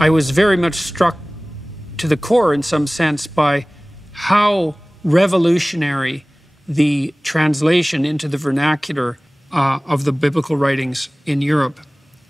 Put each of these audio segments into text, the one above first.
I was very much struck to the core, in some sense, by how revolutionary the translation into the vernacular uh, of the biblical writings in Europe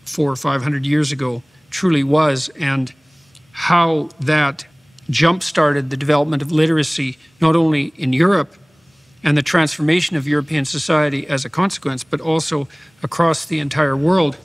four or five hundred years ago truly was, and how that jump started the development of literacy not only in Europe and the transformation of European society as a consequence, but also across the entire world.